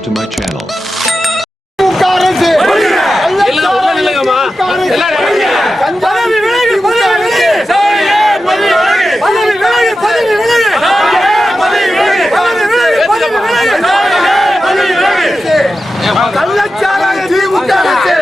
subscribe to my channel. கள்ளச்சாராய திமுக அரசு.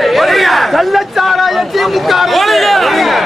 கள்ளச்சாராய திமுக அரசு.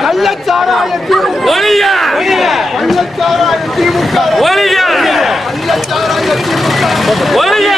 கள்ளச்சாராய திமுக கள்ளச்சாராய திமுக கள்ளச்சாராய திமுக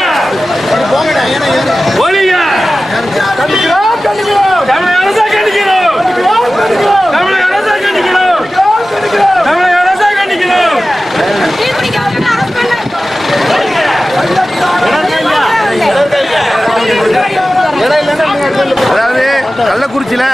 அதாவது கள்ளக்குறிச்சியில்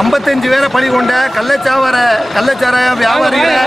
ஐம்பத்தஞ்சு பேரை பணி கொண்ட கள்ளச்சாவர கள்ளச்சாராய வியாபாரிகளை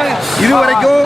இதுவரைக்கும்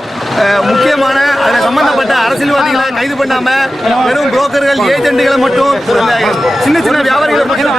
முக்கியமான அதில் சம்பந்தப்பட்ட அரசியல்வாதிகளை கைது பண்ணாமல் வெறும் புரோக்கர்கள் ஏஜென்ட்டுகளை மட்டும் சின்ன சின்ன வியாபாரிகளை மட்டும்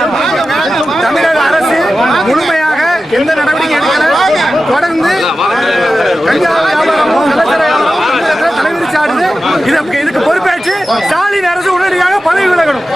பழகணும்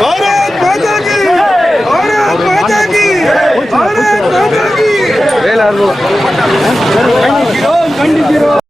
பாரத் மாதா கி பாரத் மாதா கி பாரத் மாதா கி வேலாறு கண்டிக்கிறோம் கண்டிக்கிறோம்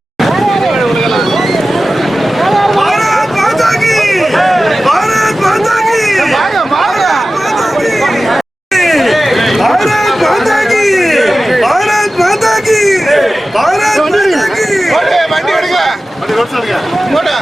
வண்டி எடுக்க வண்டி ரோட் சார் போட்டா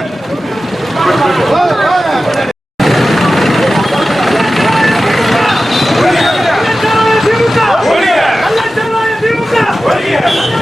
Yeah.